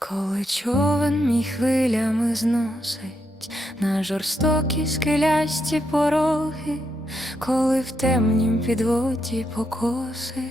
Коли човен мій хвилями зносить на жорстокі скелясті пороги, коли в темнім підводі покоси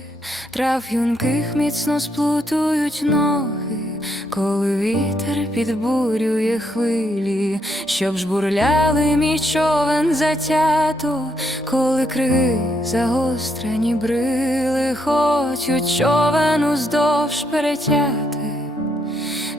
трав юнких міцно сплутують ноги, коли вітер підбурює хвилі, щоб жбурляли мій човен затято, коли криги загострені брили, хочуть човен уздовж перетяти.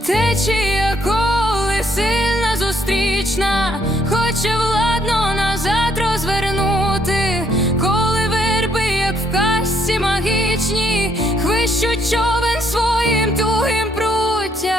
Течія коли сильна зустрічна, хоче владно назад розвернути, коли верби, як в казці магічні, хвищуть човен своїм тугим пруттям,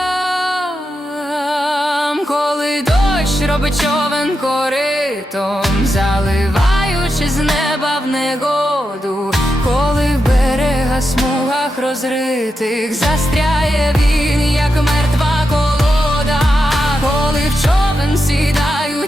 коли дощ робить човен коритом, заливаючи з неба в негоду, коли в берега смугах розритих застряє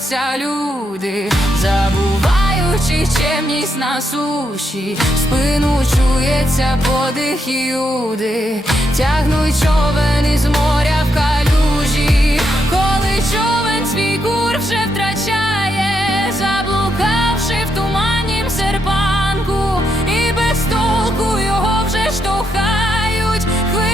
сідаються люди, забуваючи чемність на суші, спину чується подих юди, тягнуть човен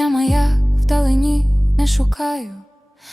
Я маяк вдалині не шукаю,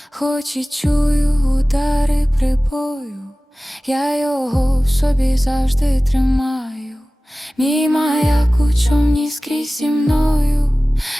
хоч і чую удари прибою, я його в собі завжди тримаю. Мій маяк у чомні скрізь зі мною.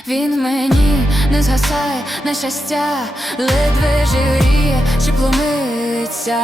Він мені не згасає на щастя, ледве жиріє чи пломиться.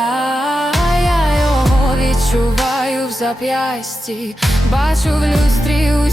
Я його відчуваю в зап'ясті, бачу в люстрі у.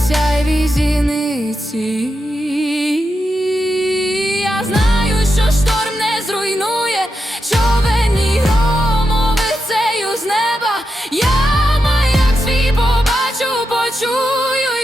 you.